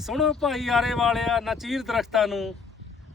ਸੁਣੋ ਭਾਈ ਆਰੇ ਵਾਲਿਆ ਨਾ ਚੀਰ ਦਰਖਤਾਂ ਨੂੰ,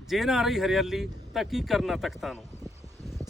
ਜੇ ਨਾ ਰਹੀ ਹਰਿਆਲੀ, ਤਾਂ ਕੀ ਕਰਨਾ ਤਖਤਾਂ ਨੂੰ?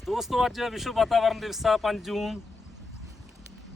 ਦੋਸਤੋ, ਅੱਜ ਵਿਸ਼ਵ ਵਾਤਾਵਰਣ ਦਿਵਸ ਆ 5 ਜੂਨ।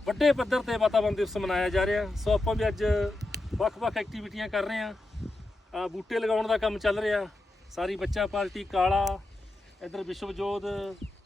ਵੱਡੇ ਪੱਧਰ ਤੇ ਵਾਤਾਵਰਣ ਦਿਵਸ ਮਨਾਇਆ ਜਾ ਰਿਹਾ। ਸੋ ਆਪਾਂ ਵੀ ਅੱਜ ਵੱਖ-ਵੱਖ ਐਕਟੀਵਿਟੀਆਂ ਕਰ ਰਹੇ ਆ, ਬੂਟੇ ਲਗਾਉਣ ਦਾ ਕੰਮ ਚੱਲ ਰਿਹਾ। ਸਾਰੀ ਬੱਚਾ ਪਾਰਟੀ ਕਾਲਾ, ਇੱਧਰ ਵਿਸ਼ਵਜੋਤ,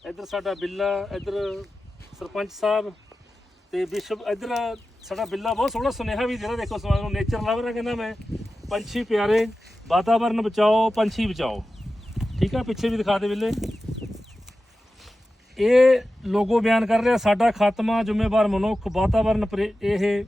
ਇੱਧਰ ਸਾਡਾ ਬਿੱਲਾ, ਇੱਧਰ ਸਰਪੰਚ ਸਾਹਿਬ ਤੇ ਵਿਸ਼ਵ, ਇੱਧਰ ਸਾਡਾ ਬਿੱਲਾ ਬਹੁਤ ਸੋਹਣਾ ਸੁਨੇਹਾ ਵੀ ਜਿਹੜਾ ਦੇਖੋ ਸਮਾਜ ਨੂੰ ਨੇਚਰ ਲਵਰ ਰਿਹਾ ਕਹਿੰਦਾ ਮੈਂ। ਪੰਛੀ ਪਿਆਰੇ, ਵਾਤਾਵਰਨ ਬਚਾਓ, ਪੰਛੀ ਬਚਾਓ। ਠੀਕ ਆ ਪਿੱਛੇ ਵੀ ਦਿਖਾ ਦੇ ਬਿੱਲੇ ਇਹ ਲੋਗੋ ਬਿਆਨ ਕਰ ਰਿਹਾ, ਸਾਡਾ ਖਾਤਮਾ, ਜ਼ਿੰਮੇਵਾਰ ਮਨੁੱਖ, ਵਾਤਾਵਰਨ ਪ੍ਰੇ- ਇਹ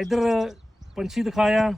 ਇੱਧਰ ਪੰਛੀ ਦਿਖਾਇਆ,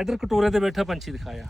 ਇੱਧਰ ਕਟੋਰੇ ਤੇ ਬੈਠਾ ਪੰਛੀ ਦਿਖਾਇਆ।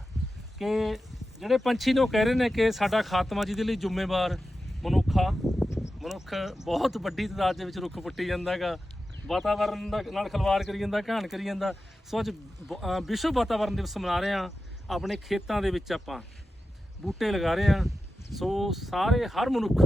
ਕਿ ਜਿਹੜੇ ਪੰਛੀ ਨੇ ਉਹ ਕਹਿ ਰਹੇ ਨੇ ਕਿ ਸਾਡਾ ਖਾਤਮਾ ਜਿਹਦੇ ਲਈ ਜ਼ਿੰਮੇਵਾਰ ਮਨੁੱਖ ਆ। ਮਨੁੱਖ ਬਹੁਤ ਵੱਡੀ ਤਾਦਾਦ ਦੇ ਵਿੱਚ ਰੁੱਖ ਪੁੱਟੀ ਜਾਂਦਾ ਹੈਗਾ ਵਾਤਾਵਰਨ ਦਾ ਨਾਲ ਖਲਵਾਰ ਕਰੀ ਜਾਂਦਾ, ਘਾਣ ਕਰੀ ਜਾਂਦਾ। ਸੋ ਅੱਜ ਵਿਸ਼ਵ ਵਾਤਾਵਰਨ ਦਿਵਸ ਮਨਾ ਰਹੇ ਆ ਆਪਣੇ ਖੇਤਾਂ ਦੇ ਵਿੱਚ ਆਪਾਂ ਬੂਟੇ ਲਗਾ ਰਹੇ ਆ ਸੋ ਸਾਰੇ ਹਰ ਮਨੁੱਖ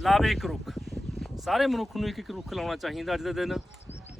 ਲਾਵੇ ਇੱਕ ਰੁੱਖ। ਸਾਰੇ ਮਨੁੱਖ ਨੂੰ ਇੱਕ ਇੱਕ ਰੁੱਖ ਲਾਉਣਾ ਚਾਹੀਦਾ ਅੱਜ ਦੇ ਦਿਨ।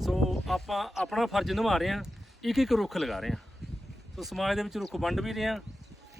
ਸੋ ਆਪਾਂ ਆਪਣਾ ਫਰਜ਼ ਨਿਭਾ ਰਹੇ ਆ ਇੱਕ ਇੱਕ ਰੁੱਖ ਲਗਾ ਰਹੇ ਆ ਸੋ ਸਮਾਜ ਦੇ ਵਿੱਚ ਰੁੱਖ ਵੰਡ ਵੀ ਰਹੇ ਆ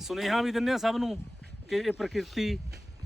ਸੁਨੇਹਾ ਵੀ ਦਿੰਦੇ ਆ ਸਭ ਨੂੰ ਕਿ ਇਹ ਪ੍ਰਕਿਰਤੀ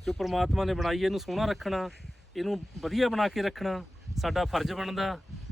ਜੋ ਪ੍ਰਮਾਤਮਾ ਨੇ ਬਣਾਈ ਹੈ, ਇਹਨੂੰ ਸੋਹਣਾ ਰੱਖਣਾ, ਇਹਨੂੰ ਵਧੀਆ ਬਣਾ ਕੇ ਰੱਖਣਾ। ਸਾਡਾ ਫਰਜ਼ ਬਣਦਾ।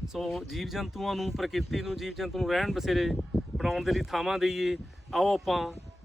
ਸੋ ਜੀਵ ਜੰਤੂਆਂ ਨੂੰ, ਪ੍ਰਕਿਰਤੀ ਨੂੰ ਜੀਵ ਜੰਤੂ ਨੂੰ ਰਹਿਣ ਬਸੇਰੇ ਬਣਾਉਣ ਦੇ ਲਈ ਥਾਵਾਂ ਦੇਈਏ। ਆਓ ਆਪਾਂ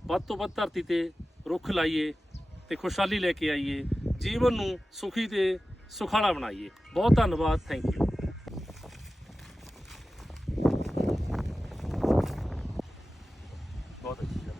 ਵੱਧ ਤੋਂ ਵੱਧ ਧਰਤੀ ਤੇ ਰੁੱਖ ਲਾਈਏ ਤੇ ਖੁਸ਼ਹਾਲੀ ਲੈ ਕੇ ਆਈਏ। ਜੀਵਨ ਨੂੰ ਸੁਖੀ ਤੇ ਸੁਖਾਲਾ ਬਣਾਈਏ। ਬਹੁਤ ਧੰਨਵਾਦ। ਥੈਂਕ ਯੂ ਬਹੁਤ ਅੱਛੀ ਗੱਲ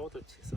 ਬਹੁਤ ਅੱਛੀ ਸਰ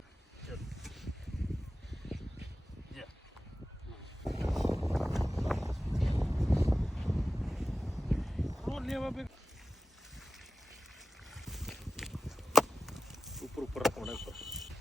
ਰੋਲਿਆ ਬਾਬੇ ਉੱਪਰ ਉੱਪਰ ਰੱਖਣਾ ਉੱਪਰ